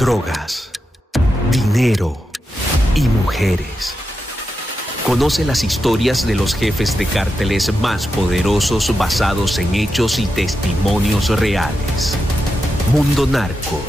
drogas, dinero y mujeres. Conoce las historias de los jefes de cárteles más poderosos basados en hechos y testimonios reales. Mundo Narco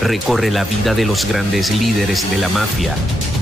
recorre la vida de los grandes líderes de la mafia.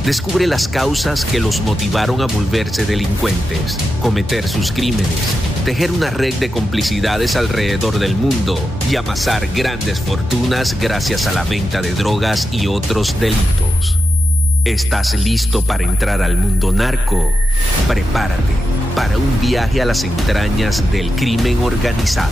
Descubre las causas que los motivaron a volverse delincuentes, cometer sus crímenes, tejer una red de complicidades alrededor del mundo y amasar grandes fortunas gracias a la venta de drogas y otros delitos. ¿Estás listo para entrar al mundo narco? Prepárate para un viaje a las entrañas del crimen organizado.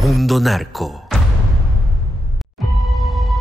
Mundo Narco.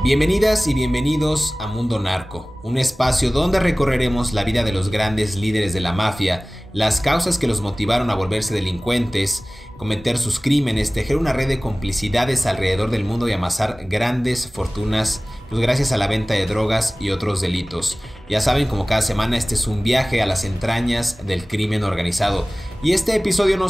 Bienvenidas y bienvenidos a Mundo Narco, un espacio donde recorreremos la vida de los grandes líderes de la mafia, las causas que los motivaron a volverse delincuentes, cometer sus crímenes, tejer una red de complicidades alrededor del mundo y amasar grandes fortunas, pues gracias a la venta de drogas y otros delitos. Ya saben, como cada semana, este es un viaje a las entrañas del crimen organizado. Y este episodio no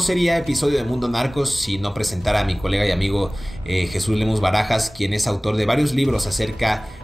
sería episodio de Mundo Narcos si no presentara a mi colega y amigo eh, Jesús Lemus Barajas, quien es autor de varios libros acerca de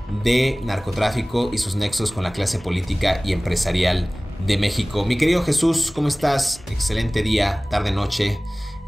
narcotráfico y sus nexos con la clase política y empresarial de México. Mi querido Jesús, ¿cómo estás? Excelente día, tarde, noche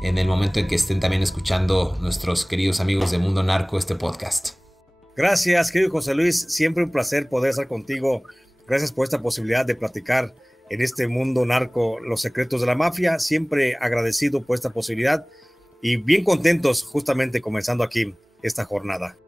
en el momento en que estén también escuchando nuestros queridos amigos de Mundo Narco este podcast. Gracias, querido José Luis. Siempre un placer poder estar contigo. Gracias por esta posibilidad de platicar en este mundo narco los secretos de la mafia. Siempre agradecido por esta posibilidad y bien contentos justamente comenzando aquí esta jornada.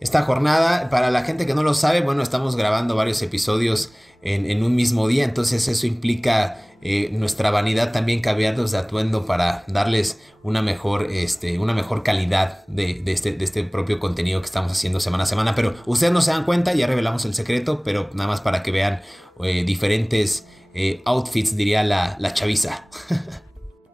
Esta jornada, para la gente que no lo sabe, bueno, estamos grabando varios episodios en, un mismo día, entonces eso implica eh, nuestra vanidad también cambiarlos de atuendo para darles una mejor, este, una mejor calidad de, este, de este propio contenido que estamos haciendo semana a semana. Pero ustedes no se dan cuenta, ya revelamos el secreto, pero nada más para que vean eh, diferentes eh, outfits, diría la, la chaviza.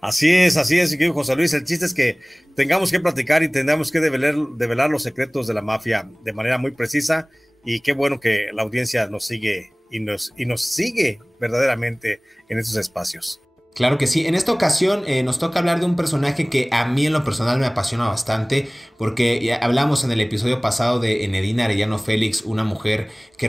Así es, así es, querido José Luis. El chiste es que tengamos que platicar y tengamos que develar, los secretos de la mafia de manera muy precisa. Y qué bueno que la audiencia nos sigue y nos, y nos sigue verdaderamente en estos espacios. Claro que sí. En esta ocasión eh, nos toca hablar de un personaje que a mí en lo personal me apasiona bastante porque hablamos en el episodio pasado de Enedina Arellano Félix, una mujer que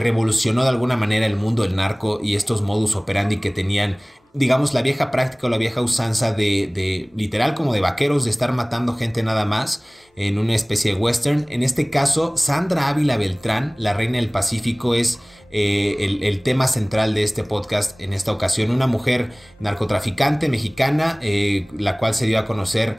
revolucionó de alguna manera el mundo del narco y estos modus operandi que tenían digamos, la vieja práctica o la vieja usanza de, literal como de vaqueros, de estar matando gente nada más en una especie de western. En este caso, Sandra Ávila Beltrán, la reina del Pacífico, es eh, el, tema central de este podcast en esta ocasión. Una mujer narcotraficante mexicana, eh, la cual se dio a conocer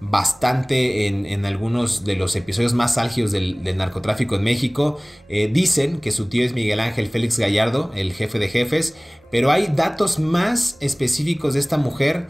bastante en, algunos de los episodios más álgidos del, narcotráfico en México. Eh, dicen que su tío es Miguel Ángel Félix Gallardo, el jefe de jefes, pero hay datos más específicos de esta mujer,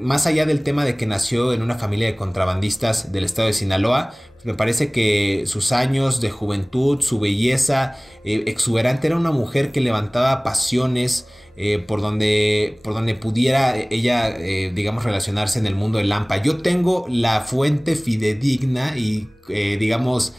más allá del tema de que nació en una familia de contrabandistas del estado de Sinaloa, me parece que sus años de juventud, su belleza eh, exuberante, era una mujer que levantaba pasiones eh, por, donde, por donde pudiera ella, eh, digamos, relacionarse en el mundo del Lampa. Yo tengo la fuente fidedigna y, digamos,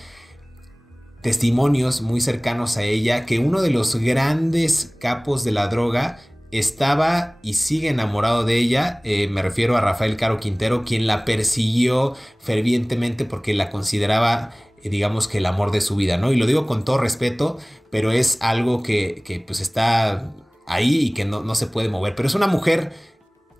testimonios muy cercanos a ella que uno de los grandes capos de la droga estaba y sigue enamorado de ella. Eh, me refiero a Rafael Caro Quintero, quien la persiguió fervientemente porque la consideraba, eh, digamos que el amor de su vida, ¿no? Y lo digo con todo respeto, pero es algo que, que pues está ahí y que no, no se puede mover. Pero es una mujer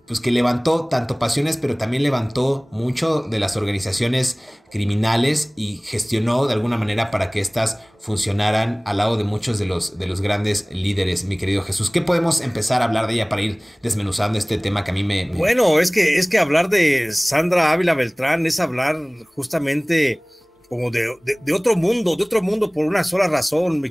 pues que levantó tanto pasiones, pero también levantó mucho de las organizaciones criminales y gestionó de alguna manera para que éstas funcionaran al lado de muchos de los, de los grandes líderes, mi querido Jesús. ¿Qué podemos empezar a hablar de ella para ir desmenuzando este tema que a mí me... Bueno, es que, es que hablar de Sandra Ávila Beltrán es hablar justamente como de, de otro mundo, de otro mundo por una sola razón, mi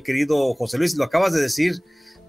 querido José Luis, lo acabas de decir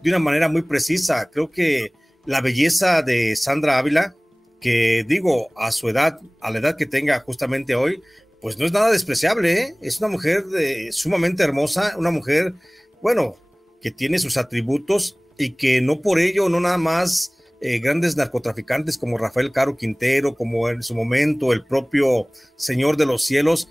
de una manera muy precisa. Creo que la belleza de Sandra Ávila, que digo, a su edad, a la edad que tenga justamente hoy, pues no es nada despreciable, ¿eh? es una mujer de, sumamente hermosa, una mujer, bueno, que tiene sus atributos y que no por ello, no nada más eh, grandes narcotraficantes como Rafael Caro Quintero, como en su momento el propio Señor de los Cielos,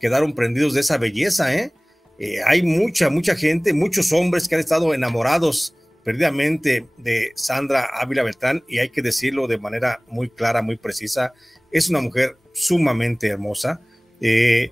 quedaron prendidos de esa belleza, ¿eh? eh hay mucha, mucha gente, muchos hombres que han estado enamorados perdidamente de Sandra Ávila Beltrán y hay que decirlo de manera muy clara, muy precisa, es una mujer sumamente hermosa. Eh,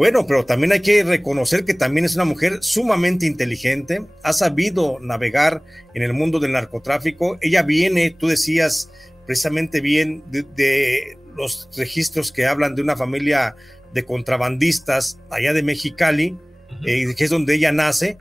Bueno, pero también hay que reconocer que también es una mujer sumamente inteligente, ha sabido navegar en el mundo del narcotráfico. Ella viene, tú decías precisamente bien, de, los registros que hablan de una familia de contrabandistas allá de Mexicali, eh, que es donde ella nace,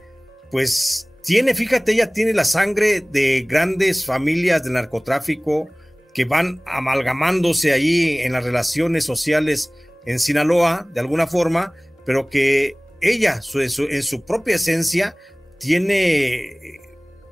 pues tiene, fíjate, ella tiene la sangre de grandes familias de narcotráfico que van amalgamándose ahí en las relaciones sociales en Sinaloa, de alguna forma, pero que ella, en, su, propia esencia, tiene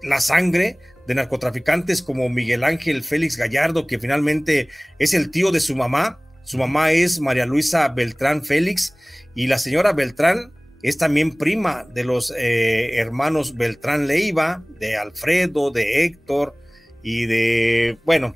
la sangre de narcotraficantes como Miguel Ángel Félix Gallardo, que finalmente es el tío de su mamá. Su mamá es María Luisa Beltrán Félix y la señora Beltrán es también prima de los eh, hermanos Beltrán Leiva, de Alfredo, de Héctor y de, bueno,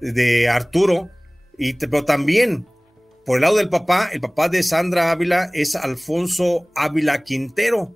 de Arturo, y, pero también por el lado del papá, el papá de Sandra Ávila es Alfonso Ávila Quintero.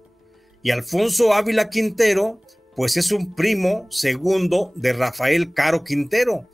Y Alfonso Ávila Quintero, pues es un primo segundo de Rafael Caro Quintero,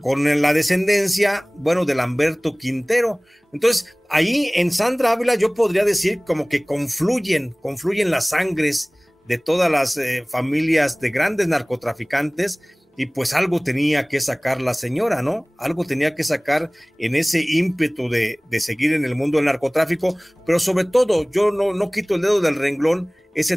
con la descendencia, bueno, de Lamberto Quintero. Entonces, ahí en Sandra Ávila yo podría decir como que confluyen, confluyen las sangres de todas las eh, familias de grandes narcotraficantes y pues algo tenía que sacar la señora, ¿no? Algo tenía que sacar en ese ímpetu de, seguir en el mundo del narcotráfico, pero sobre todo yo no, no quito el dedo del renglón ese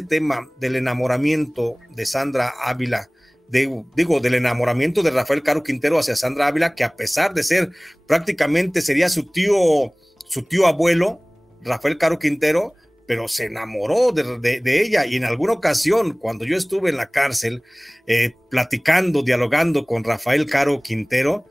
tema del enamoramiento de Sandra Ávila, digo, del enamoramiento de Rafael Caro Quintero hacia Sandra Ávila, que a pesar de ser prácticamente sería su tío, su tío abuelo, Rafael Caro Quintero, pero se enamoró de, ella. Y en alguna ocasión, cuando yo estuve en la cárcel, eh, platicando, dialogando con Rafael Caro Quintero,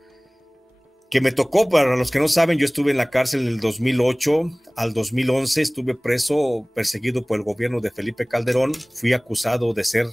que me tocó, para los que no saben, yo estuve en la cárcel del 2008 al 2011, estuve preso, perseguido por el gobierno de Felipe Calderón, fui acusado de ser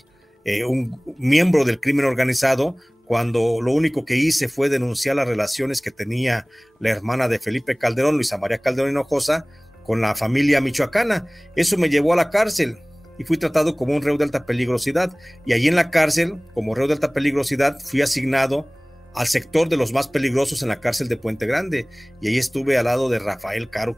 eh, un miembro del crimen organizado, cuando lo único que hice fue denunciar las relaciones que tenía la hermana de Felipe Calderón, Luisa María Calderón Hinojosa, con la familia michoacana. Eso me llevó a la cárcel y fui tratado como un reo de alta peligrosidad. Y allí en la cárcel, como reo de alta peligrosidad, fui asignado al sector de los más peligrosos en la cárcel de Puente Grande. Y ahí estuve al lado de Rafael Caro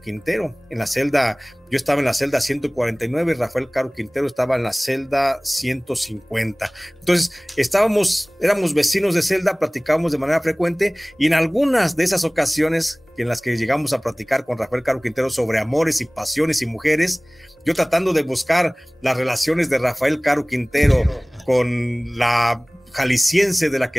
Quintero. En la celda, yo estaba en la celda 149 y Rafael Caro Quintero estaba en la celda 150. Entonces, estábamos, éramos vecinos de celda, platicábamos de manera frecuente y en algunas de esas ocasiones en las que llegamos a platicar con Rafael Caro Quintero sobre amores y pasiones y mujeres, yo tratando de buscar las relaciones de Rafael Caro Quintero con la jalisciense de la que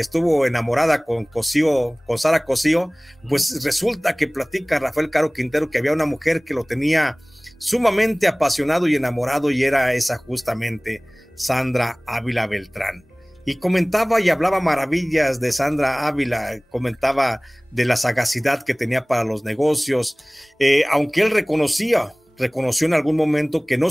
estuvo enamorada con Cosío, con Sara Cosío, pues resulta que platica Rafael Caro Quintero que había una mujer que lo tenía sumamente apasionado y enamorado y era esa justamente Sandra Ávila Beltrán. Y comentaba y hablaba maravillas de Sandra Ávila, comentaba de la sagacidad que tenía para los negocios, eh, aunque él reconocía, reconoció en algún momento que no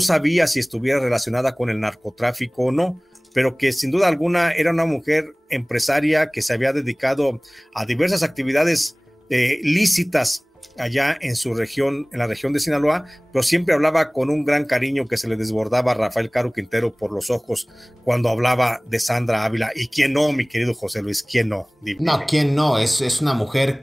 sabía si estuviera relacionada con el narcotráfico o no, pero que sin duda alguna era una mujer empresaria que se había dedicado a diversas actividades eh, lícitas allá en su región, en la región de Sinaloa, pero siempre hablaba con un gran cariño que se le desbordaba a Rafael Caro Quintero por los ojos cuando hablaba de Sandra Ávila. ¿Y quién no, mi querido José Luis? ¿Quién no? No, ¿quién no? Es, es una mujer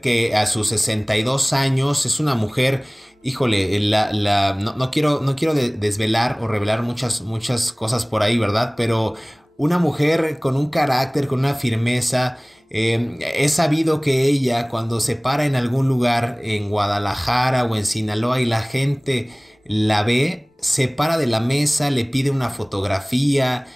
que a sus 62 años es una mujer híjole, la, no, quiero, no quiero desvelar o revelar muchas, muchas cosas por ahí, ¿verdad? Pero una mujer con un carácter, con una firmeza. Eh, he sabido que ella cuando se para en algún lugar en Guadalajara o en Sinaloa y la gente la ve, se para de la mesa, le pide una fotografía.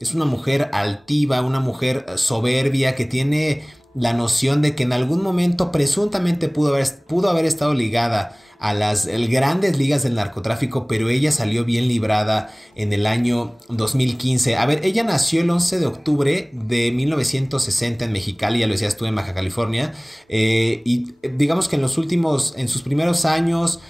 Es una mujer altiva, una mujer soberbia que tiene la noción de que en algún momento presuntamente pudo haber, pudo haber estado ligada a las grandes ligas del narcotráfico, pero ella salió bien librada en el año 2015. A ver, ella nació el 11 de octubre de 1960 en Mexicali, ya lo decía, estuve en Baja California, eh, y digamos que en los últimos, en sus primeros años,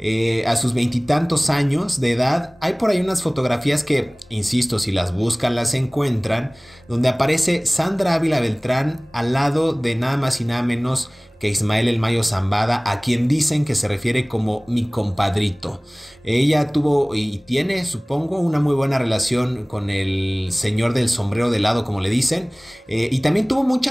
eh, a sus veintitantos años de edad, hay por ahí unas fotografías que, insisto, si las buscan, las encuentran, donde aparece Sandra Ávila Beltrán al lado de nada más y nada menos que Ismael El Mayo Zambada, a quien dicen que se refiere como mi compadrito. Ella tuvo y tiene, supongo, una muy buena relación con el señor del sombrero de lado, como le dicen. Eh, y también tuvo mucha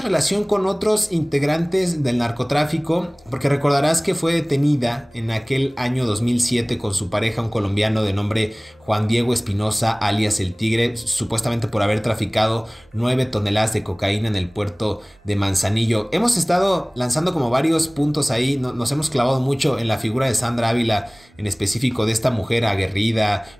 relación con otros integrantes del narcotráfico, porque recordarás que fue detenida en aquel año 2007 con su pareja, un colombiano de nombre Juan Diego Espinosa, alias El Tigre, supuestamente por haber traficado 9 toneladas de cocaína en el puerto de Manzanillo. Hemos estado lanzando como varios puntos ahí, nos hemos clavado mucho en la figura de Sandra Ávila en específico de esta mujer aguerrida,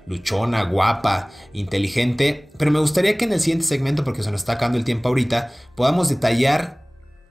luchona, guapa, inteligente. Pero me gustaría que en el siguiente segmento, porque se nos está acabando el tiempo ahorita, podamos detallar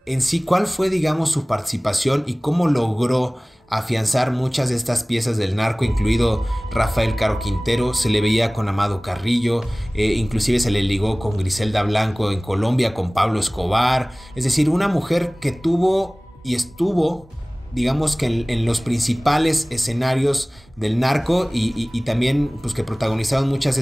en sí cuál fue, digamos, su participación y cómo logró afianzar muchas de estas piezas del narco, incluido Rafael Caro Quintero, se le veía con Amado Carrillo, eh, inclusive se le ligó con Griselda Blanco en Colombia, con Pablo Escobar, es decir, una mujer que tuvo y estuvo digamos que en, los principales escenarios del narco y, también pues que protagonizaron muchas de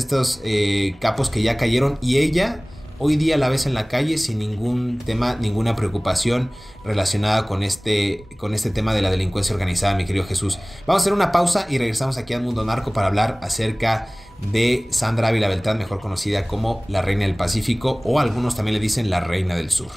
estos eh, capos que ya cayeron y ella hoy día la ves en la calle sin ningún tema, ninguna preocupación relacionada con este, con este tema de la delincuencia organizada, mi querido Jesús. Vamos a hacer una pausa y regresamos aquí al Mundo Narco para hablar acerca de Sandra Ávila Beltrán, mejor conocida como la Reina del Pacífico o algunos también le dicen la Reina del Sur.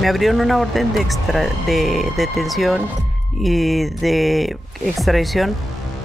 Me abrieron una orden de, de detención y de extradición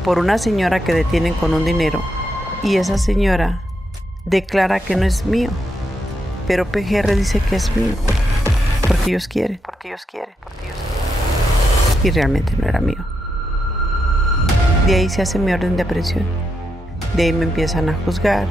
por una señora que detienen con un dinero. Y esa señora declara que no es mío. Pero PGR dice que es mío. Porque ellos quieren. Porque ellos quieren. Porque ellos quieren. Y realmente no era mío. De ahí se hace mi orden de aprehensión. De ahí me empiezan a juzgar.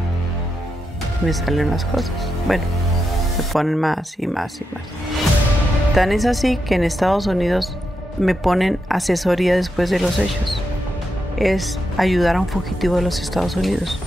Me salen las cosas. Bueno, me ponen más y más y más. Tan es así que en Estados Unidos me ponen asesoría después de los hechos. Es ayudar a un fugitivo de los Estados Unidos,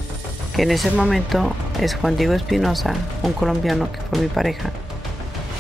que en ese momento es Juan Diego Espinosa, un colombiano que fue mi pareja,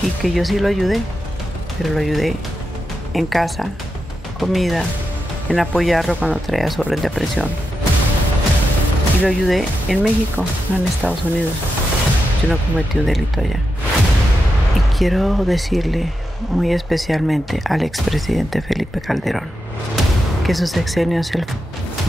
y que yo sí lo ayudé, pero lo ayudé en casa, comida, en apoyarlo cuando traía orden de presión. Y lo ayudé en México, no en Estados Unidos. Yo no cometí un delito allá. Y quiero decirle muy especialmente al expresidente Felipe Calderón que su sexenio es el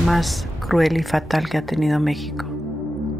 más cruel y fatal que ha tenido México.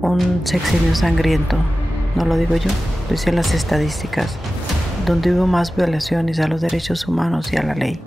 Un sexenio sangriento, no lo digo yo, lo dicen las estadísticas, donde hubo más violaciones a los derechos humanos y a la ley,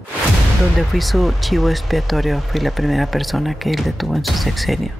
donde fui su chivo expiatorio, fui la primera persona que él detuvo en su sexenio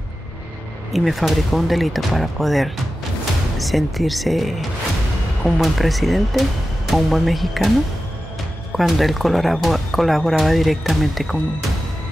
y me fabricó un delito para poder sentirse un buen presidente o un buen mexicano cuando él colaboraba, directamente con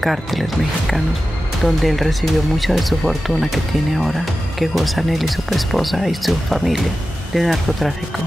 cárteles mexicanos, donde él recibió mucha de su fortuna que tiene ahora, que gozan él y su esposa y su familia de narcotráfico.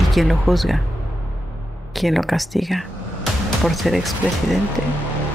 ¿Y quién lo juzga? ¿Quién lo castiga? Por ser expresidente.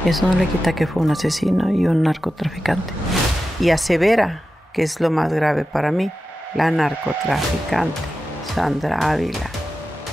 Eso no le quita que fue un asesino y un narcotraficante. Y asevera, que es lo más grave para mí, la narcotraficante Sandra Ávila.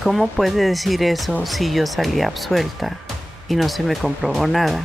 ¿Cómo puede decir eso si yo salí absuelta y no se me comprobó nada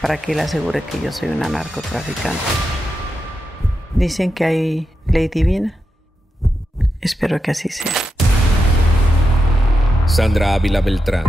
para que él asegure que yo soy una narcotraficante? Dicen que hay ley divina. Espero que así sea. Sandra Ávila Beltrán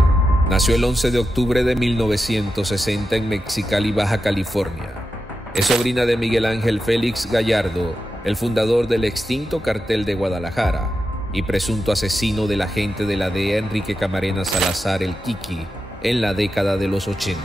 nació el 11 de octubre de 1960 en Mexicali, Baja California. Es sobrina de Miguel Ángel Félix Gallardo, el fundador del extinto cartel de Guadalajara y presunto asesino del agente de la DEA Enrique Camarena Salazar el Kiki en la década de los 80.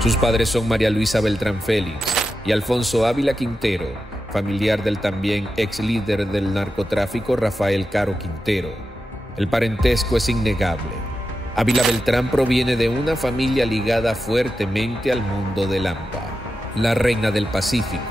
Sus padres son María Luisa Beltrán Félix y Alfonso Ávila Quintero, familiar del también ex líder del narcotráfico Rafael Caro Quintero. El parentesco es innegable. Ávila Beltrán proviene de una familia ligada fuertemente al mundo del AMPA, la reina del Pacífico,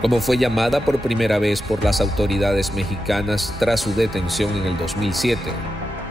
como fue llamada por primera vez por las autoridades mexicanas tras su detención en el 2007.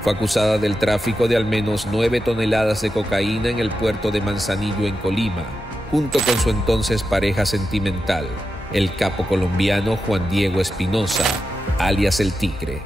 Fue acusada del tráfico de al menos 9 toneladas de cocaína en el puerto de Manzanillo en Colima, junto con su entonces pareja sentimental, el capo colombiano Juan Diego Espinosa, alias el Tigre.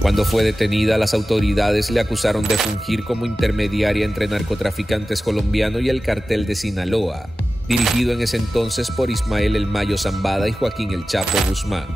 Cuando fue detenida, las autoridades le acusaron de fungir como intermediaria entre narcotraficantes colombianos y el cartel de Sinaloa, dirigido en ese entonces por Ismael El Mayo Zambada y Joaquín El Chapo Guzmán.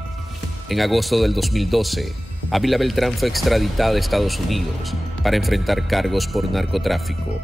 En agosto del 2012, Ávila Beltrán fue extraditada a Estados Unidos para enfrentar cargos por narcotráfico.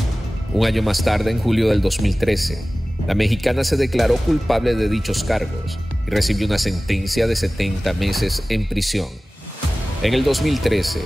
Un año más tarde, en julio del 2013, La mexicana se declaró culpable de dichos cargos y recibió una sentencia de 70 meses en prisión. En el 2013,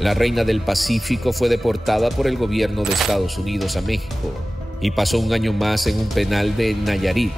la reina del Pacífico fue deportada por el gobierno de Estados Unidos a México y pasó un año más en un penal de Nayarit,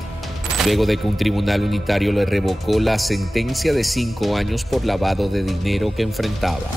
luego de que un tribunal unitario le revocó la sentencia de cinco años por lavado de dinero que enfrentaba.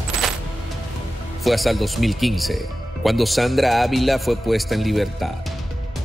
Fue hasta el 2015 cuando Sandra Ávila fue puesta en libertad.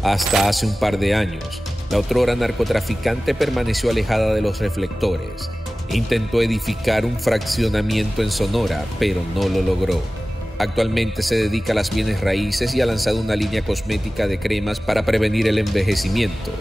Hasta hace un par de años, la otrora narcotraficante permaneció alejada de los reflectores. Intentó edificar un fraccionamiento en Sonora, pero no lo logró. Actualmente se dedica a las bienes raíces y ha lanzado una línea cosmética de cremas para prevenir el envejecimiento,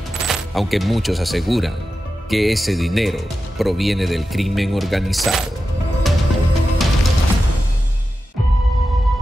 aunque muchos aseguran que ese dinero proviene del crimen organizado.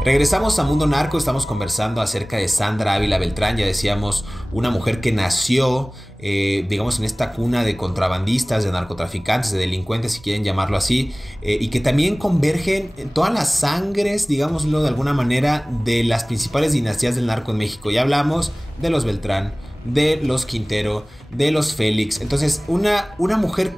Regresamos a Mundo Narco, estamos conversando acerca de Sandra Ávila Beltrán, ya decíamos, una mujer que nació, eh, digamos, en esta cuna de contrabandistas, de narcotraficantes, de delincuentes, si quieren llamarlo así, eh, y que también convergen en todas las sangres, digámoslo de alguna manera, de las principales dinastías del narco en México. Ya hablamos de los Beltrán, de los Quintero, de los Félix. Entonces, una, una mujer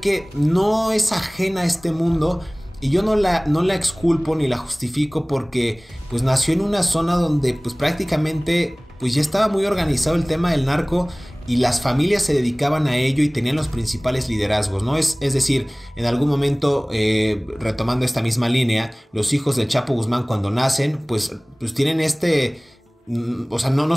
que no es ajena a este mundo, y yo no la, no la exculpo ni la justifico porque pues nació en una zona donde pues prácticamente pues ya estaba muy organizado el tema del narco y las familias se dedicaban a ello y tenían los principales liderazgos, ¿no? Es, es decir, en algún momento, eh, retomando esta misma línea, los hijos del Chapo Guzmán cuando nacen, pues, pues tienen este Mm, o sea, no, no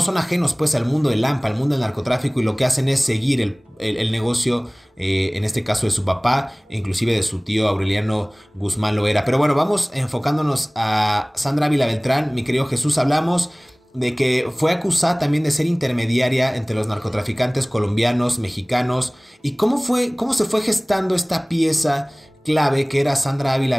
son ajenos pues al mundo del AMPA, al mundo del narcotráfico y lo que hacen es seguir el, negocio, eh, en este caso de su papá, e inclusive de su tío Aureliano Guzmán Loera. Pero bueno, vamos enfocándonos a Sandra Ávila Beltrán, mi querido Jesús, hablamos de que fue acusada también de ser intermediaria entre los narcotraficantes colombianos, mexicanos, y cómo fue, cómo se fue gestando esta pieza clave que era Sandra Ávila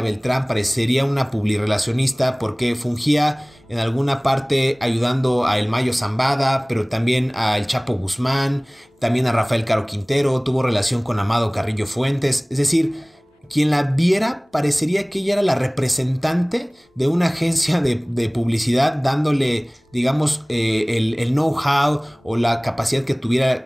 Beltrán, parecería una publirelacionista porque fungía en alguna parte ayudando a El Mayo Zambada, pero también a El Chapo Guzmán, también a Rafael Caro Quintero, tuvo relación con Amado Carrillo Fuentes, es decir, quien la viera parecería que ella era la representante de una agencia de, publicidad dándole, digamos, eh, el, know-how o la capacidad que tuviera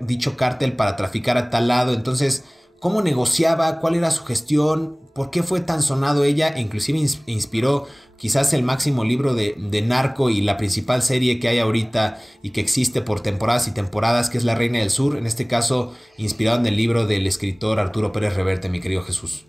dicho cártel para traficar a tal lado. Entonces, ¿cómo negociaba? ¿Cuál era su gestión? ¿Por qué fue tan sonado ella? Inclusive inspiró quizás el máximo libro de, narco y la principal serie que hay ahorita y que existe por temporadas y temporadas, que es La Reina del Sur, en este caso inspirado en el libro del escritor Arturo Pérez Reverte, mi querido Jesús.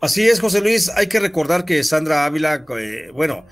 Así es, José Luis. Hay que recordar que Sandra Ávila, eh, bueno,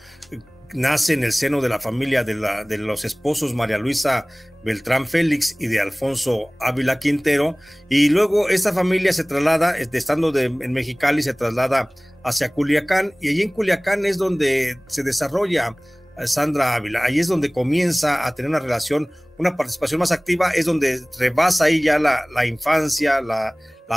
nace en el seno de la familia de, la, de los esposos María Luisa Beltrán Félix y de Alfonso Ávila Quintero. Y luego esta familia se traslada, estando de, en Mexicali, se traslada hacia Culiacán. Y allí en Culiacán es donde se desarrolla eh, Sandra Ávila. Ahí es donde comienza a tener una relación, una participación más activa. Es donde rebasa ahí ya la, la infancia, la, la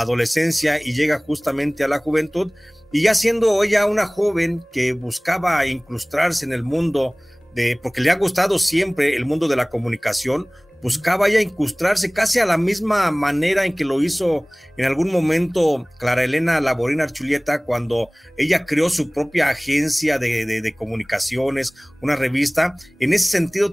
adolescencia y llega justamente a la juventud. Y ya siendo ella una joven que buscaba incrustarse en el mundo de, porque le ha gustado siempre el mundo de la comunicación, buscaba ya incrustarse casi a la misma manera en que lo hizo en algún momento Clara Elena Laborina Archulieta cuando ella creó su propia agencia de, de, comunicaciones, una revista. En ese sentido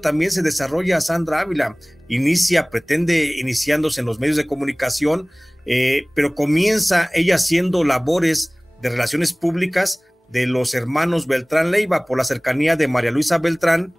también se desarrolla Sandra Ávila. Inicia, pretende iniciándose en los medios de comunicación, eh, pero comienza ella haciendo labores de Relaciones Públicas de los hermanos Beltrán Leiva por la cercanía de María Luisa Beltrán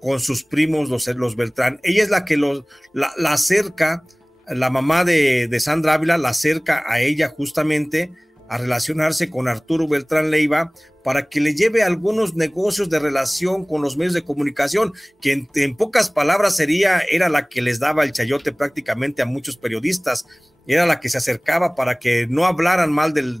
con sus primos los, los Beltrán. Ella es la que los, la, acerca, la mamá de, de, Sandra Ávila la acerca a ella justamente a relacionarse con Arturo Beltrán Leiva para que le lleve algunos negocios de relación con los medios de comunicación, que en, pocas palabras sería, era la que les daba el chayote prácticamente a muchos periodistas, era la que se acercaba para que no hablaran mal del,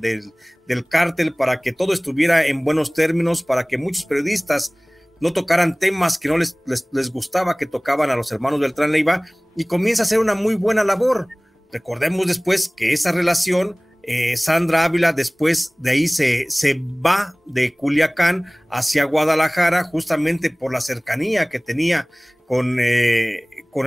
del, cártel, para que todo estuviera en buenos términos, para que muchos periodistas no tocaran temas que no les, les, gustaba que tocaban a los hermanos Beltrán Leiva, y comienza a hacer una muy buena labor. Recordemos después que esa relación, eh, Sandra Ávila después de ahí se, se va de Culiacán hacia Guadalajara, justamente por la cercanía que tenía con, eh, con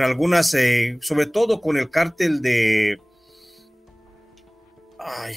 algunas, eh, sobre todo con el cártel de... Ay,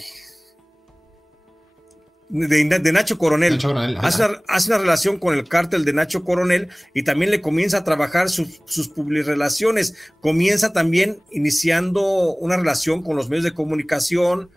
de, Nacho Coronel. hace, una, relación con el cártel de Nacho Coronel y también le comienza a trabajar sus, sus relaciones. Comienza también iniciando una relación con los medios de comunicación.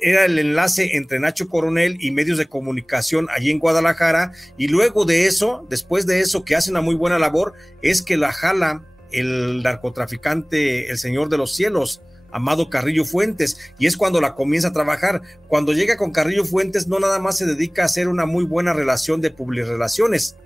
Era el enlace entre Nacho Coronel y medios de comunicación allí en Guadalajara. Y luego de eso, después de eso, que hace una muy buena labor, es que la jala el narcotraficante, el Señor de los Cielos, Amado Carrillo Fuentes, y es cuando la comienza a trabajar. Cuando llega con Carrillo Fuentes, no nada más se dedica a hacer una muy buena relación de relaciones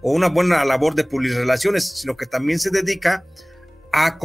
o una buena labor de relaciones, sino que también se dedica a,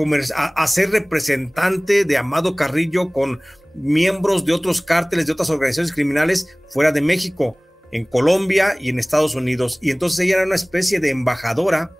a, ser representante de Amado Carrillo con miembros de otros cárteles, de otras organizaciones criminales fuera de México, en Colombia y en Estados Unidos. Y entonces ella era una especie de embajadora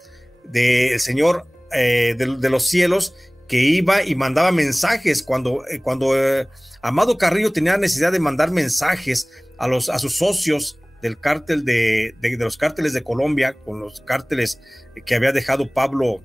del señor eh, de, los cielos que iba y mandaba mensajes cuando, eh, cuando eh, Amado Carrillo tenía necesidad de mandar mensajes a, los, a sus socios del cártel de, de, los cárteles de Colombia, con los cárteles que había dejado Pablo,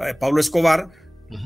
eh, Pablo Escobar,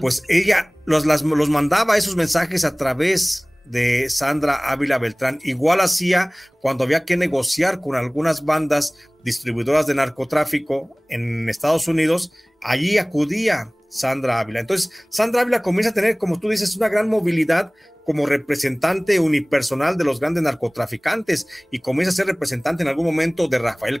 pues ella los, los mandaba esos mensajes a través de Sandra Ávila Beltrán. Igual hacía cuando había que negociar con algunas bandas distribuidoras de narcotráfico en Estados Unidos, allí acudía Sandra Ávila. Entonces, Sandra Ávila comienza a tener, como tú dices, una gran movilidad como representante unipersonal de los grandes narcotraficantes y comienza a ser representante en algún momento de Rafael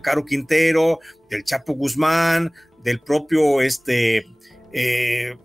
Caro Quintero, del Chapo Guzmán, del propio este, eh,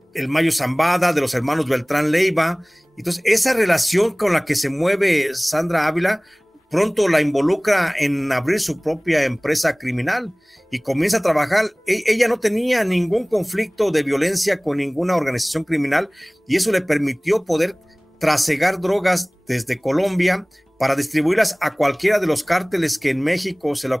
el Mayo Zambada, de los hermanos Beltrán Leiva. Entonces, esa relación con la que se mueve Sandra Ávila pronto la involucra en abrir su propia empresa criminal y comienza a trabajar. E, ella no tenía ningún conflicto de violencia con ninguna organización criminal y eso le permitió poder trasegar drogas desde Colombia para distribuirlas a cualquiera de los cárteles que en México se lo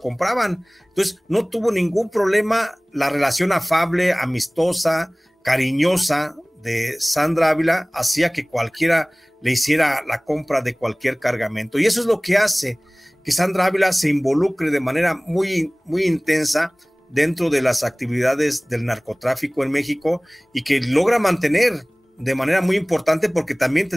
compraban. Entonces, no tuvo ningún problema la relación afable, amistosa, cariñosa de Sandra Ávila hacía que cualquiera le hiciera la compra de cualquier cargamento. Y eso es lo que hace que Sandra Ávila se involucre de manera muy, muy intensa dentro de las actividades del narcotráfico en México y que logra mantener de manera muy importante porque también te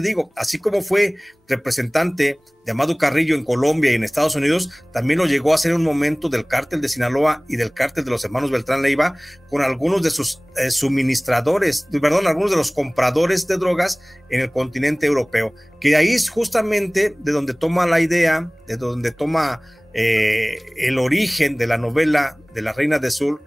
digo, así como fue representante de Amado Carrillo en Colombia y en Estados Unidos, también lo llegó a ser un momento del cártel de Sinaloa y del cártel de los hermanos Beltrán Leiva con algunos de sus eh, suministradores, perdón, algunos de los compradores de drogas en el continente europeo, que ahí es justamente de donde toma la idea, de donde toma eh, el origen de la novela de la Reina de Sur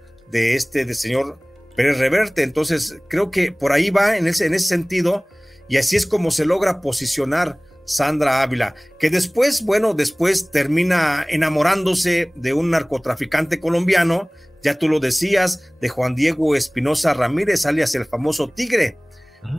de este señor Pérez Reverte. Entonces, creo que por ahí va en ese, en ese sentido, y así es como se logra posicionar Sandra Ávila, que después, bueno, después termina enamorándose de un narcotraficante colombiano, ya tú lo decías, de Juan Diego Espinosa Ramírez, alias el famoso Tigre,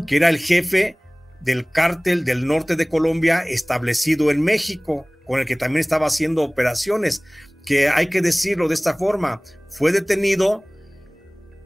que era el jefe del cártel del norte de Colombia establecido en México, con el que también estaba haciendo operaciones, que hay que decirlo de esta forma, fue detenido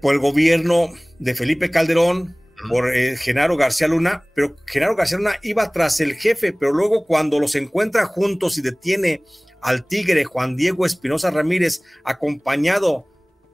por el gobierno de Felipe Calderón, por eh, Genaro García Luna, pero Genaro García Luna iba tras el jefe, pero luego cuando los encuentra juntos y detiene al tigre Juan Diego Espinosa Ramírez, acompañado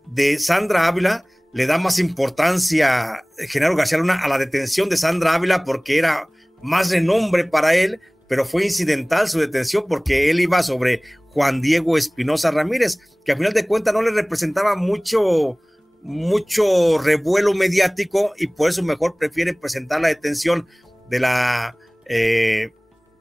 de Sandra Ávila, le da más importancia Genaro García Luna a la detención de Sandra Ávila porque era más renombre para él, pero fue incidental su detención porque él iba sobre Juan Diego Espinosa Ramírez, que a final de cuentas no le representaba mucho mucho revuelo mediático y por eso mejor prefiere presentar la detención de la eh,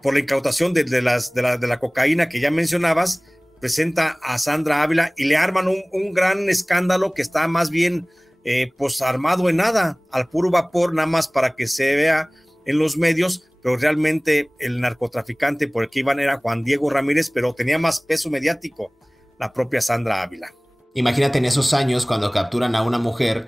por la incautación de, las, de, la, cocaína que ya mencionabas, presenta a Sandra Ávila y le arman un, gran escándalo que está más bien eh, pues armado en nada, al puro vapor, nada más para que se vea en los medios, pero realmente el narcotraficante por el que iban era Juan Diego Ramírez, pero tenía más peso mediático la propia Sandra Ávila. Imagínate en esos años cuando capturan a una mujer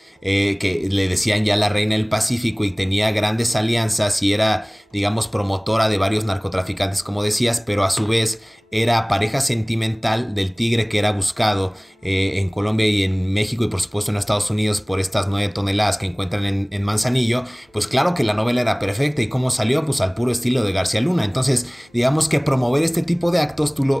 eh, que le decían ya la reina del Pacífico y tenía grandes alianzas y era, digamos, promotora de varios narcotraficantes, como decías, pero a su vez era pareja sentimental del tigre que era buscado eh, en Colombia y en México y por supuesto en Estados Unidos por estas nueve toneladas que encuentran en, Manzanillo, pues claro que la novela era perfecta y cómo salió, pues al puro estilo de García Luna. Entonces, digamos que promover este tipo de actos, tú lo,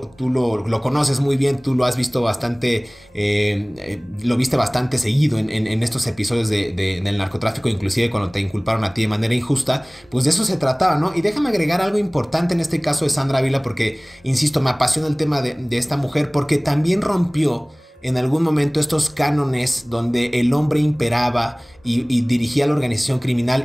tú lo, conoces muy bien, tú lo has visto bastante, eh, lo viste bastante seguido en, estos episodios de, del narcotráfico, inclusive cuando te inculparon a ti de manera injusta, pues de eso se trata trataba, ¿no? Y déjame agregar algo importante en este caso de Sandra Ávila, porque, insisto, me apasiona el tema de, esta mujer, porque también rompió en algún momento estos cánones donde el hombre imperaba y, y, dirigía la organización criminal,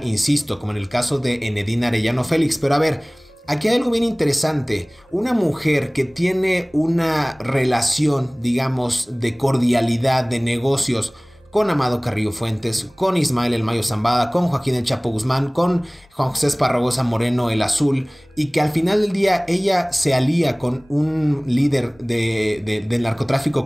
insisto, como en el caso de Enedina Arellano Félix. Pero a ver, aquí hay algo bien interesante. Una mujer que tiene una relación, digamos, de cordialidad, de negocios, con Amado Carrillo Fuentes, con Ismael El Mayo Zambada, con Joaquín El Chapo Guzmán, con Juan José Esparragosa Moreno El Azul, y que al final del día ella se alía con un líder de, del narcotráfico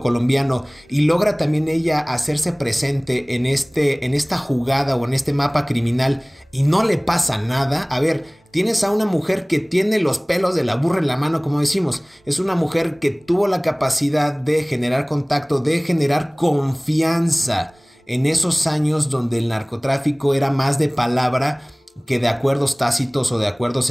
colombiano y logra también ella hacerse presente en, este, en esta jugada o en este mapa criminal y no le pasa nada. A ver, Tienes a una mujer que tiene los pelos de la burra en la mano, como decimos. Es una mujer que tuvo la capacidad de generar contacto, de generar confianza en esos años donde el narcotráfico era más de palabra que de acuerdos tácitos o de acuerdos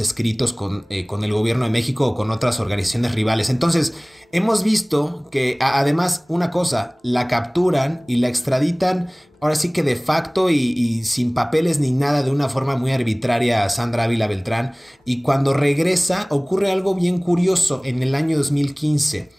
escritos con, eh, con, el gobierno de México o con otras organizaciones rivales. Entonces, hemos visto que además una cosa, la capturan y la extraditan ahora sí que de facto y, sin papeles ni nada de una forma muy arbitraria a Sandra Ávila Beltrán. Y cuando regresa ocurre algo bien curioso en el año 2015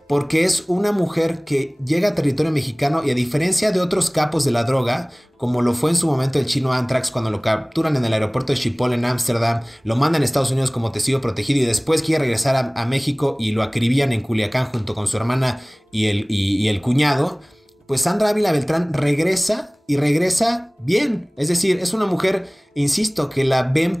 porque es una mujer que llega a territorio mexicano y a diferencia de otros capos de la droga, como lo fue en su momento el chino Antrax cuando lo capturan en el aeropuerto de Schiphol en Ámsterdam, lo mandan a Estados Unidos como testigo protegido y después quiere regresar a, México y lo acribían en Culiacán junto con su hermana y el, y el cuñado, pues Sandra Ávila Beltrán regresa y regresa bien. Es decir, es una mujer, insisto, que la ven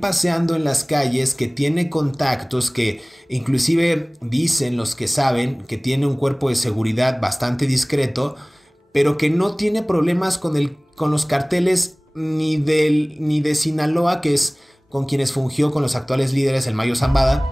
paseando en las calles, que tiene contactos, que inclusive dicen los que saben que tiene un cuerpo de seguridad bastante discreto, pero que no tiene problemas con, el, con los carteles ni, del, ni de Sinaloa, que es con quienes fungió con los actuales líderes, el Mayo Zambada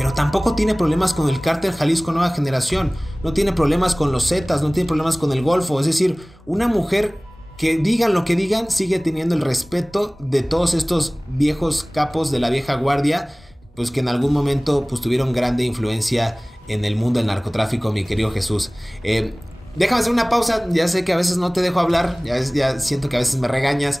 pero tampoco tiene problemas con el cártel Jalisco Nueva Generación, no tiene problemas con los Zetas, no tiene problemas con el Golfo, es decir, una mujer que digan lo que digan sigue teniendo el respeto de todos estos viejos capos de la vieja guardia, pues que en algún momento pues tuvieron grande influencia en el mundo del narcotráfico, mi querido Jesús. Eh, Déjame hacer una pausa, ya sé que a veces no te dejo hablar, ya, siento que a veces me regañas,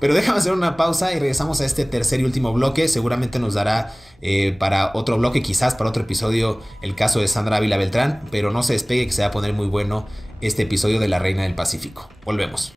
pero déjame hacer una pausa y regresamos a este tercer y último bloque. Seguramente nos dará eh, para otro bloque, quizás para otro episodio, el caso de Sandra Ávila Beltrán, pero no se despegue que se va a poner muy bueno este episodio de La Reina del Pacífico. Volvemos.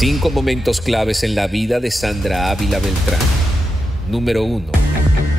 Cinco momentos claves en la vida de Sandra Ávila Beltrán. Número 1.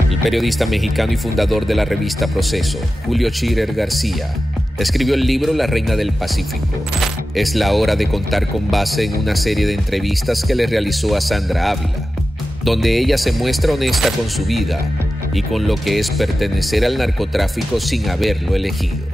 El periodista mexicano y fundador de la revista Proceso, Julio Chirer García, escribió el libro La Reina del Pacífico. Es la hora de contar con base en una serie de entrevistas que le realizó a Sandra Ávila, donde ella se muestra honesta con su vida y con lo que es pertenecer al narcotráfico sin haberlo elegido.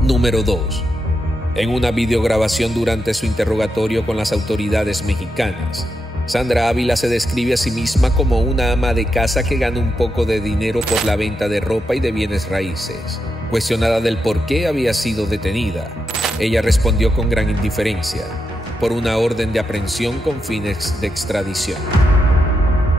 Número 2. En una videograbación durante su interrogatorio con las autoridades mexicanas, Sandra Ávila se describe a sí misma como una ama de casa que gana un poco de dinero por la venta de ropa y de bienes raíces. Cuestionada del por qué había sido detenida, ella respondió con gran indiferencia, por una orden de aprehensión con fines de extradición.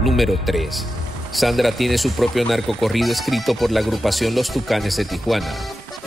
Número 3. Sandra tiene su propio narcocorrido escrito por la agrupación Los Tucanes de Tijuana,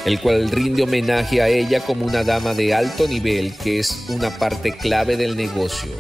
el cual rinde homenaje a ella como una dama de alto nivel que es una parte clave del negocio.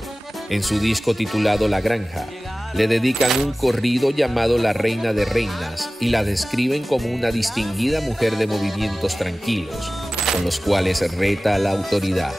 En su disco titulado La Granja, le dedican un corrido llamado La Reina de Reinas y la describen como una distinguida mujer de movimientos tranquilos, con los cuales reta a la autoridad.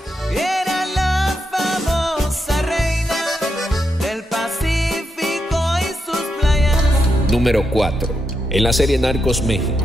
Número 4. En la serie Narcos México,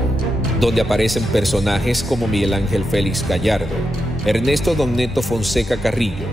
donde aparecen personajes como Miguel Ángel Félix Gallardo, Ernesto Don Neto Fonseca Carrillo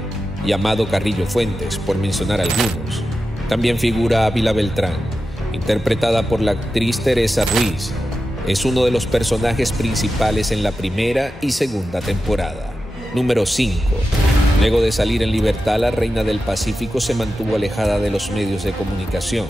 y Amado Carrillo Fuentes, por mencionar algunos. También figura Ávila Beltrán, interpretada por la actriz Teresa Ruiz. Es uno de los personajes principales en la primera y segunda temporada. Número 5. Luego de salir en libertad, la reina del Pacífico se mantuvo alejada de los medios de comunicación.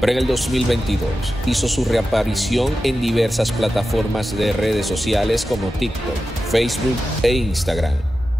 Pero en el 2022 hizo su reaparición en diversas plataformas de redes sociales como TikTok, Facebook e Instagram,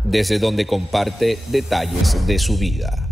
desde donde comparte detalles de su vida.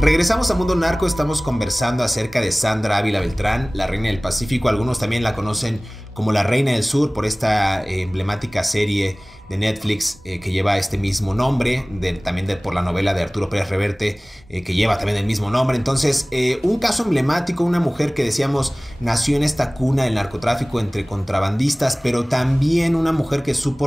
Regresamos a Mundo Narco, estamos conversando acerca de Sandra Ávila Beltrán, la reina del Pacífico, algunos también la conocen como La Reina del Sur por esta eh, emblemática serie de Netflix eh, que lleva este mismo nombre, también por la novela de Arturo Pérez Reverte eh, que lleva también el mismo nombre. Entonces, un caso emblemático, una mujer que decíamos nació en esta cuna del narcotráfico entre contrabandistas, pero también una mujer que supo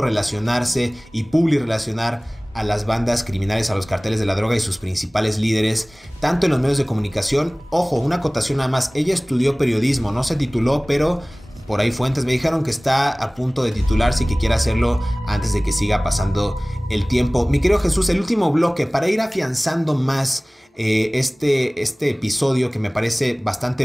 relacionarse y publi relacionar a las bandas criminales, a los carteles de la droga y sus principales líderes, tanto en los medios de comunicación. Ojo, una acotación nada más, ella estudió periodismo, no se tituló, pero por ahí fuentes me dijeron que está a punto de titularse y que quiere hacerlo antes de que siga pasando el tiempo. Mi querido Jesús, el último bloque para ir afianzando más eh, este, este episodio que me parece bastante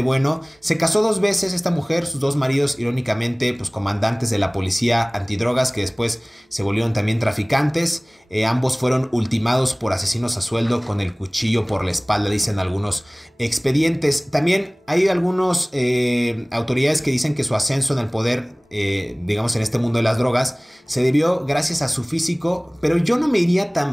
bueno. Se casó dos veces esta mujer, sus dos maridos irónicamente pues comandantes de la policía antidrogas que después se volvieron también traficantes. Eh, ambos fueron ultimados por asesinos a sueldo con el cuchillo por la espalda, dicen algunos expedientes. También hay algunas eh, autoridades que dicen que su ascenso en el poder, digamos en este mundo de las drogas, se debió gracias a su físico, pero yo no me iría tan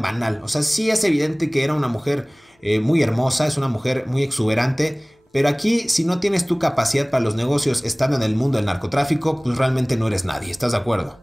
banal. O sea, sí es evidente que era una mujer eh, muy hermosa, es una mujer muy exuberante, pero aquí si no tienes tu capacidad para los negocios estando en el mundo del narcotráfico, pues realmente no eres nadie, ¿estás de acuerdo?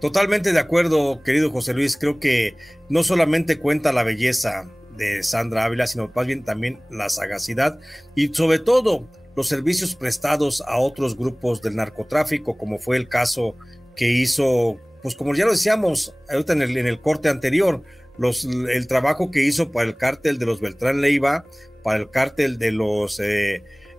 Totalmente de acuerdo, querido José Luis. Creo que no solamente cuenta la belleza de Sandra Ávila, sino más bien también la sagacidad y sobre todo los servicios prestados a otros grupos del narcotráfico, como fue el caso que hizo, pues como ya lo decíamos ahorita en el, en el corte anterior, el trabajo que hizo para el cártel de los Beltrán Leiva, para el cártel de los, eh,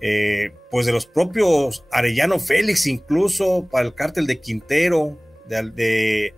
eh, pues de los propios Arellano Félix, incluso para el cártel de Quintero, de,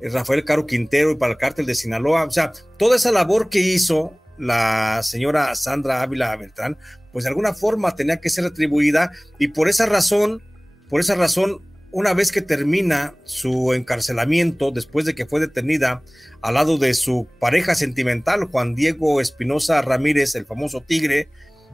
Rafael Caro Quintero y para el cártel de Sinaloa. O sea, toda esa labor que hizo la señora Sandra Ávila Beltrán, pues de alguna forma tenía que ser atribuida y por esa razón, por esa razón una vez que termina su encarcelamiento, después de que fue detenida al lado de su pareja sentimental, Juan Diego Espinosa Ramírez, el famoso Tigre,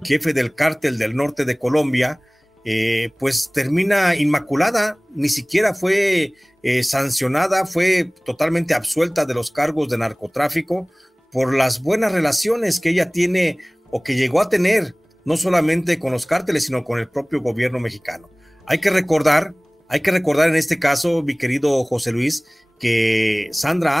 jefe del cártel del norte de Colombia, eh, pues termina inmaculada, ni siquiera fue eh, sancionada, fue totalmente absuelta de los cargos de narcotráfico por las buenas relaciones que ella tiene o que llegó a tener, no solamente con los cárteles, sino con el propio gobierno mexicano. Hay que recordar hay que recordar en este caso, mi querido José Luis, que Sandra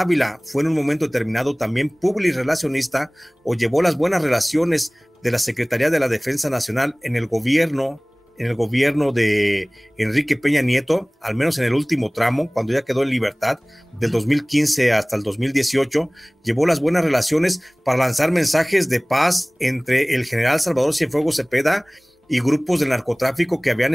Ávila fue en un momento determinado también relacionista o llevó las buenas relaciones de la Secretaría de la Defensa Nacional en el gobierno en el gobierno de Enrique Peña Nieto, al menos en el último tramo, cuando ya quedó en libertad, del 2015 hasta el 2018, llevó las buenas relaciones para lanzar mensajes de paz entre el general Salvador Cienfuegos Cepeda y grupos de narcotráfico que habían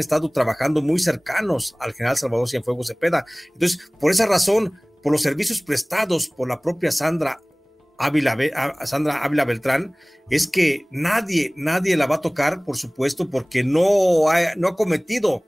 estado trabajando muy cercanos al general Salvador Cienfuegos Cepeda. Entonces, por esa razón, por los servicios prestados por la propia Sandra Ávila, Sandra Ávila Beltrán, es que nadie, nadie la va a tocar, por supuesto, porque no ha, no ha cometido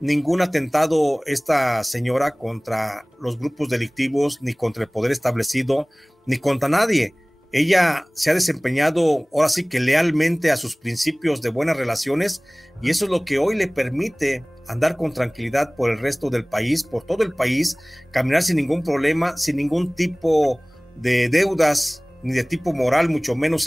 ningún atentado esta señora contra los grupos delictivos, ni contra el poder establecido, ni contra nadie ella se ha desempeñado ahora sí que lealmente a sus principios de buenas relaciones y eso es lo que hoy le permite andar con tranquilidad por el resto del país, por todo el país, caminar sin ningún problema, sin ningún tipo de deudas ni de tipo moral, mucho menos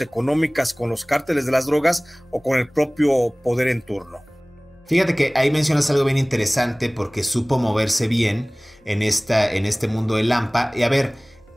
económicas con los cárteles de las drogas o con el propio poder en turno. Fíjate que ahí mencionas algo bien interesante porque supo moverse bien en, esta, en este mundo de Lampa. Y a ver,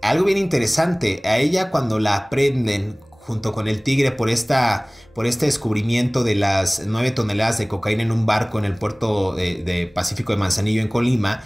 algo bien interesante, a ella cuando la aprenden junto con el tigre por, esta, por este descubrimiento de las 9 toneladas de cocaína en un barco en el puerto de, Pacífico de Manzanillo en Colima,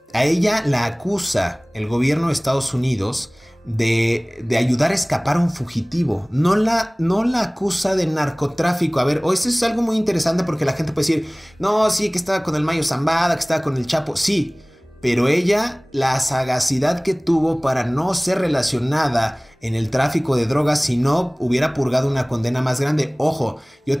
a ella la acusa el gobierno de Estados Unidos de, de, ayudar a escapar a un fugitivo. No la, no la acusa de narcotráfico. A ver, o esto es algo muy interesante porque la gente puede decir, no, sí, que estaba con el Mayo Zambada, que estaba con el Chapo. Sí, pero ella, la sagacidad que tuvo para no ser relacionada en el tráfico de drogas si no hubiera purgado una condena más grande. Ojo, yo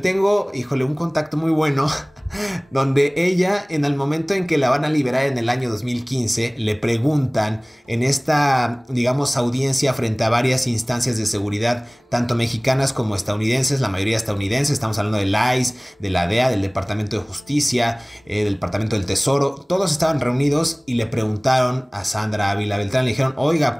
tengo, híjole, un contacto muy bueno donde ella en el momento en que la van a liberar en el año 2015 le preguntan en esta digamos audiencia frente a varias instancias de seguridad tanto mexicanas como estadounidenses la mayoría estadounidenses estamos hablando del ICE de la DEA del Departamento de Justicia eh, del Departamento del Tesoro todos estaban reunidos y le preguntaron a Sandra Ávila Beltrán le dijeron oiga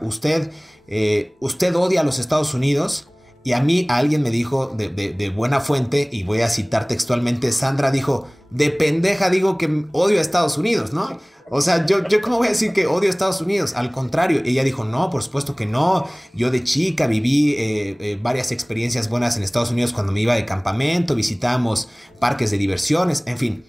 usted eh, usted odia a los Estados Unidos Y a mí alguien me dijo de, buena fuente, y voy a citar textualmente, Sandra dijo, de pendeja digo que odio a Estados Unidos, ¿no? O sea, yo, yo cómo voy a decir que odio a Estados Unidos. Al contrario, ella dijo, no, por supuesto que no. Yo de chica viví eh, eh, varias experiencias buenas en Estados Unidos cuando me iba de campamento, visitamos parques de diversiones, en fin.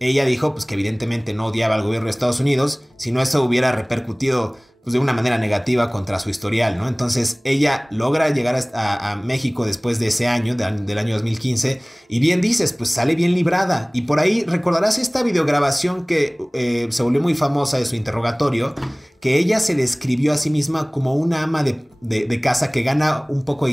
Ella dijo pues, que evidentemente no odiaba al gobierno de Estados Unidos, si no eso hubiera repercutido pues, de una manera negativa contra su historial, ¿no? Entonces ella logra llegar a, México después de ese año, del año 2015, y bien dices, pues sale bien librada. Y por ahí recordarás esta videograbación que eh, se volvió muy famosa de su interrogatorio, que ella se describió a sí misma como una ama de, casa que gana un poco de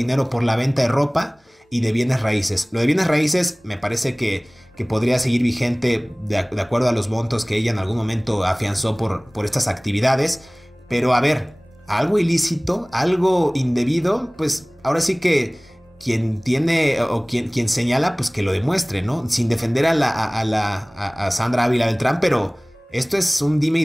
dinero por la venta de ropa y de bienes raíces. Lo de bienes raíces me parece que, que podría seguir vigente de, acuerdo a los montos que ella en algún momento afianzó por, por estas actividades pero a ver, algo ilícito, algo indebido, pues ahora sí que quien tiene o quien, quien señala, pues que lo demuestre, ¿no? Sin defender a, la, a, la, a Sandra Ávila Beltrán, pero esto es un dime y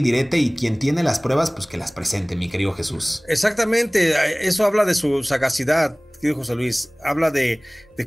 direte y quien tiene las pruebas, pues que las presente, mi querido Jesús. Exactamente, eso habla de su sagacidad, querido José Luis. Habla de,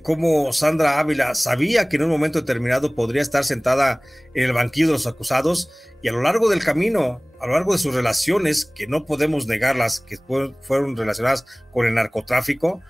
cómo Sandra Ávila sabía que en un momento determinado podría estar sentada en el banquillo de los acusados y a lo largo del camino, a lo largo de sus relaciones, que no podemos negarlas, que fueron relacionadas con el narcotráfico,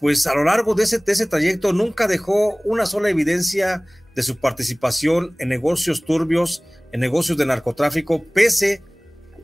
pues a lo largo de ese, de ese trayecto nunca dejó una sola evidencia de su participación en negocios turbios, en negocios de narcotráfico, pese,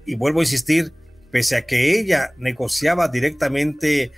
y vuelvo a insistir, pese a que ella negociaba directamente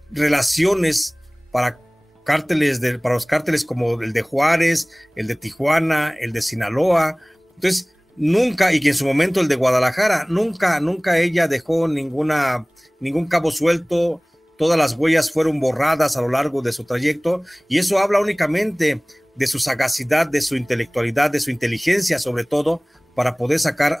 relaciones para cárteles de, para los cárteles como el de Juárez, el de Tijuana, el de Sinaloa. Entonces, nunca, y que en su momento el de Guadalajara, nunca, nunca ella dejó ninguna, ningún cabo suelto, todas las huellas fueron borradas a lo largo de su trayecto, y eso habla únicamente de su sagacidad, de su intelectualidad, de su inteligencia sobre todo, para poder sacar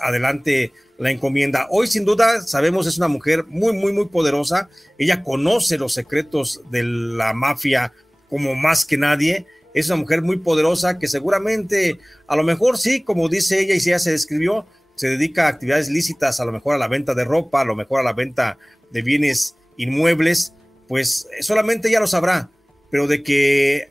adelante la encomienda. Hoy sin duda sabemos es una mujer muy, muy, muy poderosa. Ella conoce los secretos de la mafia como más que nadie. Es una mujer muy poderosa que seguramente, a lo mejor sí, como dice ella y si se describió, se dedica a actividades lícitas, a lo mejor a la venta de ropa, a lo mejor a la venta de bienes inmuebles, pues solamente ella lo sabrá pero de que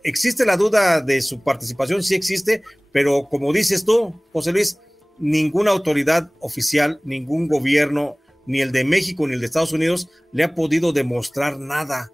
existe la duda de su participación, sí existe, pero como dices tú, José Luis, ninguna autoridad oficial, ningún gobierno, ni el de México ni el de Estados Unidos, le ha podido demostrar nada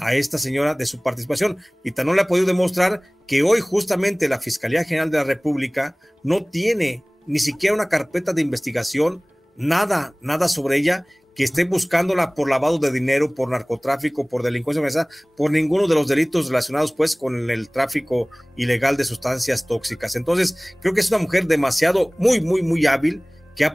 a esta señora de su participación. Y tan no le ha podido demostrar que hoy justamente la Fiscalía General de la República no tiene ni siquiera una carpeta de investigación, nada, nada sobre ella que esté buscándola por lavado de dinero, por narcotráfico, por delincuencia organizada, por ninguno de los delitos relacionados pues con el tráfico ilegal de sustancias tóxicas. Entonces, creo que es una mujer demasiado, muy, muy, muy hábil, que ha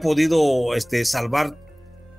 podido este, salvar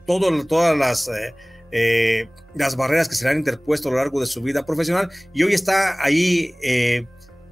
todas las, eh, eh, las barreras que se le han interpuesto a lo largo de su vida profesional y hoy está ahí eh,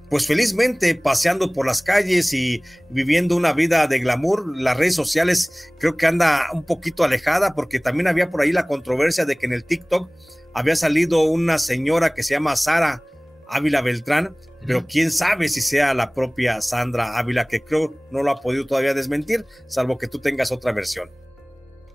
pues felizmente paseando por las calles y viviendo una vida de glamour. Las redes sociales creo que anda un poquito alejada porque también había por ahí la controversia de que en el TikTok había salido una señora que se llama Sara Ávila Beltrán, pero quién sabe si sea la propia Sandra Ávila, que creo no lo ha podido todavía desmentir, salvo que tú tengas otra versión.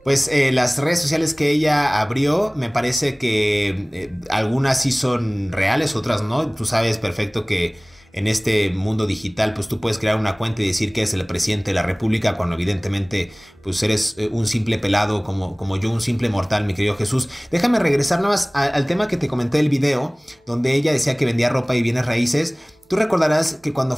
Pues eh, las redes sociales que ella abrió, me parece que eh, algunas sí son reales, otras no. Tú sabes perfecto que en este mundo digital, pues tú puedes crear una cuenta y decir que es el presidente de la República, cuando evidentemente pues eres eh, un simple pelado como, como yo, un simple mortal, mi querido Jesús. Déjame regresar nada más al, tema que te comenté del video, donde ella decía que vendía ropa y bienes raíces. Tú recordarás que cuando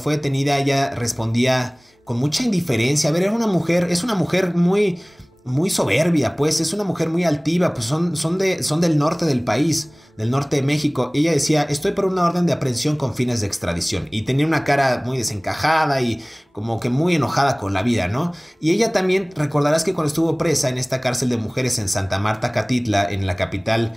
fue detenida ella respondía con mucha indiferencia. A ver, era una mujer, es una mujer muy, muy soberbia, pues es una mujer muy altiva, pues son, son, de, son del norte del país del norte de México, ella decía, estoy por una orden de aprehensión con fines de extradición. Y tenía una cara muy desencajada y como que muy enojada con la vida, ¿no? Y ella también, recordarás que cuando estuvo presa en esta cárcel de mujeres en Santa Marta, Catitla, en la capital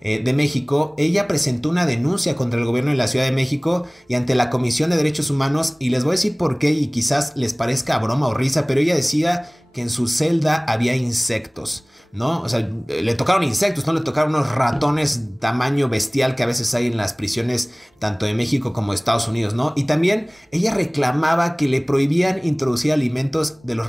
eh, de México, ella presentó una denuncia contra el gobierno de la Ciudad de México y ante la Comisión de Derechos Humanos, y les voy a decir por qué, y quizás les parezca broma o risa, pero ella decía que en su celda había insectos. ¿No? O sea, le tocaron insectos, ¿no? Le tocaron unos ratones tamaño bestial que a veces hay en las prisiones tanto de México como de Estados Unidos, ¿no? Y también ella reclamaba que le prohibían introducir alimentos de los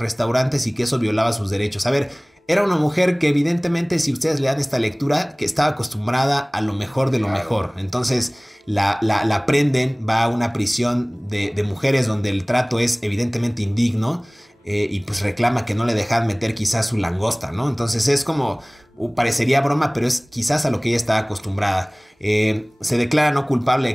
restaurantes y que eso violaba sus derechos. A ver, Era una mujer que evidentemente, si ustedes le dan esta lectura, que estaba acostumbrada a lo mejor de lo mejor. Entonces la, la, prenden, va a una prisión de, de, mujeres donde el trato es evidentemente indigno. Eh, y pues reclama que no le dejan meter quizás su langosta, ¿no? Entonces es como, uh, parecería broma, pero es quizás a lo que ella está acostumbrada. Eh, se declara no culpable de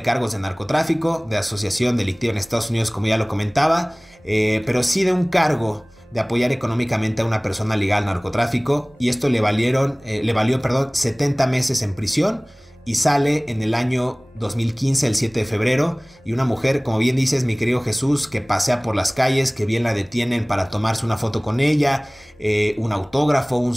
cargos de narcotráfico, de asociación delictiva en Estados Unidos, como ya lo comentaba, eh, pero sí de un cargo de apoyar económicamente a una persona legal narcotráfico y esto le valieron, le valió, perdón, 70 meses en prisión y sale en el año 2015, el 7 de febrero, y una mujer, como bien dices, mi querido Jesús, que pasea por las calles, que bien la detienen para tomarse una foto con ella, eh, un autógrafo, un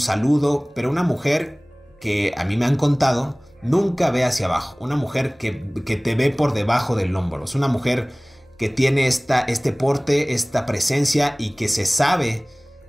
saludo, pero una mujer que a mí me han contado, nunca ve hacia abajo, una mujer que, te ve por debajo del hombro, es una mujer que tiene esta, este porte, esta presencia y que se sabe...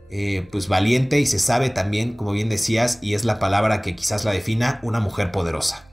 Eh, pues valiente y se sabe también, como bien decías, y es la palabra que quizás la defina, una mujer poderosa.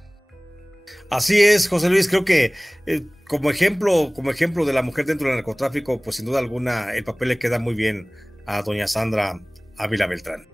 Así es, José Luis, creo que eh, como ejemplo, como ejemplo de la mujer dentro del narcotráfico, pues sin duda alguna el papel le queda muy bien a doña Sandra Ávila Beltrán.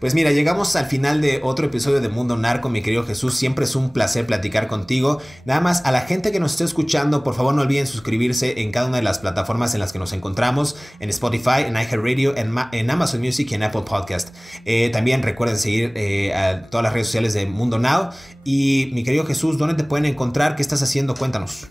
Pues mira, llegamos al final de otro episodio de Mundo Narco, mi querido Jesús. Siempre es un placer platicar contigo. Nada más, a la gente que nos esté escuchando, por favor no olviden suscribirse en cada una de las plataformas en las que nos encontramos, en Spotify, en iHeartRadio, en, en Amazon Music y en Apple Podcast. Eh, también recuerden seguir eh, a todas las redes sociales de Mundo Now. Y mi querido Jesús, ¿dónde te pueden encontrar? ¿Qué estás haciendo? Cuéntanos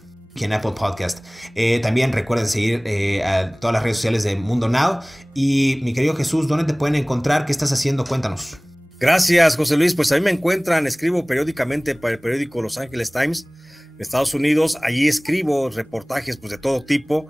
en Apple Podcast. Eh, también recuerden seguir eh, a todas las redes sociales de Mundo Now. Y mi querido Jesús, ¿dónde te pueden encontrar? ¿Qué estás haciendo? Cuéntanos. Gracias, José Luis. Pues a mí me encuentran, escribo periódicamente para el periódico Los Angeles Times Estados Unidos. Allí escribo reportajes pues, de todo tipo.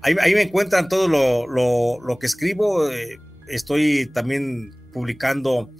Ahí, me encuentran todo lo, que escribo. Eh, estoy también publicando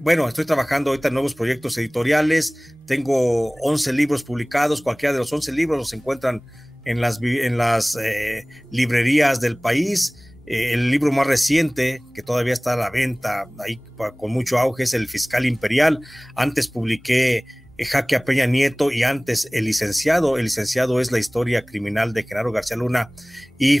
bueno, estoy trabajando ahorita en nuevos proyectos editoriales, tengo 11 libros publicados, cualquiera de los 11 libros los encuentran en las, en las eh, librerías del país. Eh, el libro más reciente, que todavía está a la venta, ahí con mucho auge, es El Fiscal Imperial. Antes publiqué Jaque a Peña Nieto y antes El Licenciado. El Licenciado es la historia criminal de Genaro García Luna y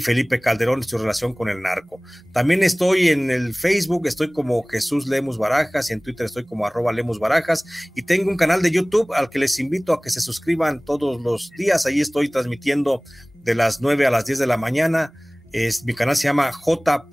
Felipe Calderón, su relación con el narco. También estoy en el Facebook, estoy como Jesús Lemos Barajas y en Twitter estoy como arroba Lemos Barajas y tengo un canal de YouTube al que les invito a que se suscriban todos los días. Ahí estoy transmitiendo de las 9 a las 10 de la mañana es, mi canal se llama J.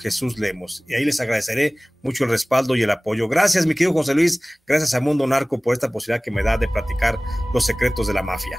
Jesús Lemos y ahí les agradeceré mucho el respaldo y el apoyo. Gracias, mi querido José Luis. Gracias a Mundo Narco por esta posibilidad que me da de platicar los secretos de la mafia.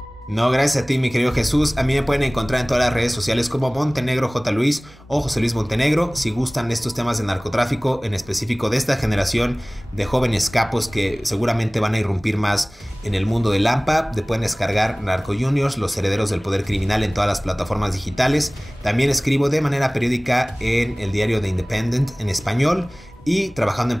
No, gracias a ti, mi querido Jesús. A mí me pueden encontrar en todas las redes sociales como Montenegro J. Luis o José Luis Montenegro. Si gustan estos temas de narcotráfico, en específico de esta generación de jóvenes capos que seguramente van a irrumpir más en el mundo del AMPA, te pueden descargar Narco Juniors, los herederos del poder criminal en todas las plataformas digitales. También escribo de manera periódica en el diario The Independent en español y trabajando en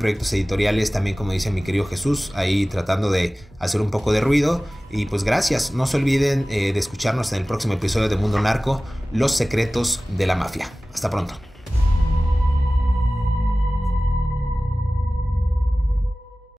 proyectos editoriales también como dice mi querido Jesús, ahí tratando de hacer un poco de ruido y pues gracias, no se olviden eh, de escucharnos en el próximo episodio de Mundo Narco, Los secretos de la mafia. Hasta pronto.